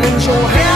morning, your hand.